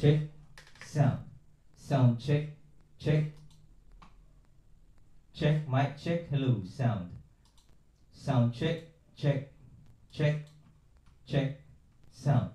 check, sound, sound check, check, check, mic check, hello, sound, sound check, check, check, check, sound.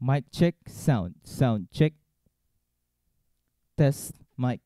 Mic check, sound, sound check. Test mic.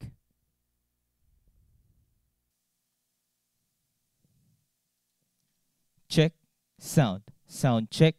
Check, sound, sound check.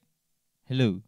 Hello.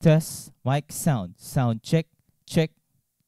Test mic sound, sound check, check,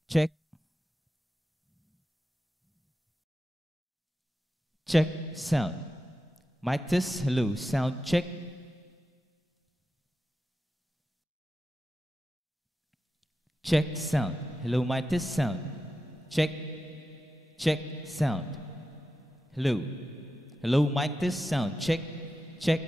check. Check sound. Mic test, hello, sound check. Check sound. Hello, mic test sound. Check, check sound. Hello. Hello, mic test sound. Check, check.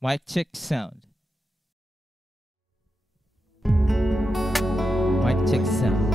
Mic check sound. Mic check sound.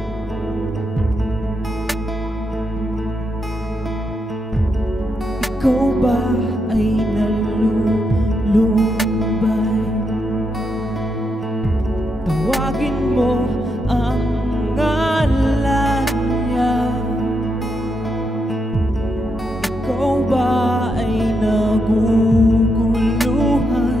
Ikaw ba ay naguguluhan?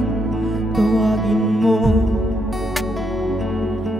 Tawagin mo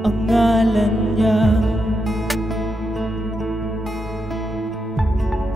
ang ngalan niya.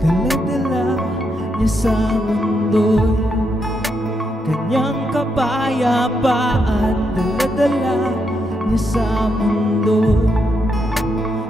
Dala-dala niya sa mundo. Kanyang kapayapaan. Dala-dala niya sa mundo.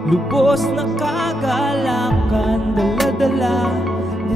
Lubos na kagalakan. Niya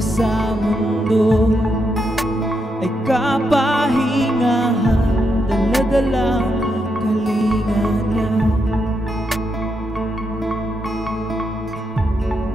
sa mundo. Ay kapahingahan Dala-dala kalinga niya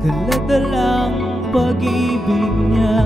Dala-dalang pag-ibig niya.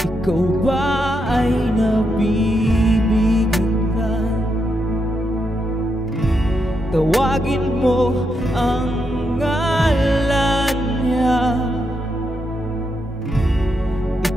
Ikaw ba ay nabibigatan? Tawagin mo ang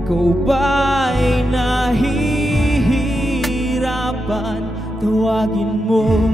Ikaw ba ay nahihirapan? Tawagin mo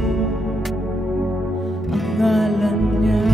ang ngalan niya.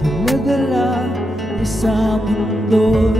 Dala-dala niya sa mundo.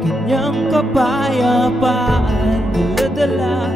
Kanyang kapayapaan. Dala-dala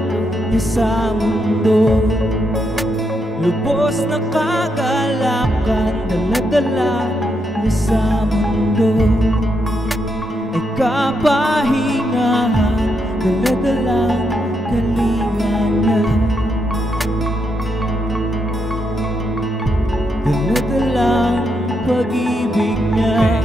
niya sa mundo. Lubos na kagalakan. Dala-dala niya sa mundo. Ay kapahingahan Dala-dalang kalinga niya Dala-dalang pag-ibig niya.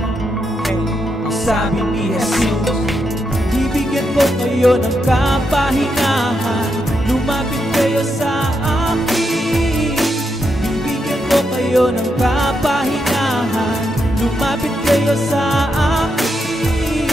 Hey, ang sabi ni Jesus Bibigyan ko kayo ng kapahingahan. Lumapit kayo sa akin. Bibigyan ko kayo ng kapahingahan kayo sa akin.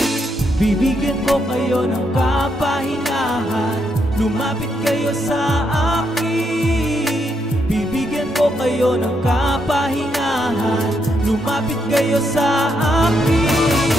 Bibigyan ko kayo ng kapahingahan. Lumapit kayo sa akin. Bibigyan ko kayo ng kapahingahan. Lumapit kayo sa akin.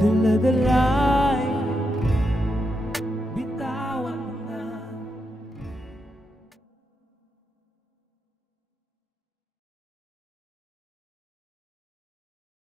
Dala-dala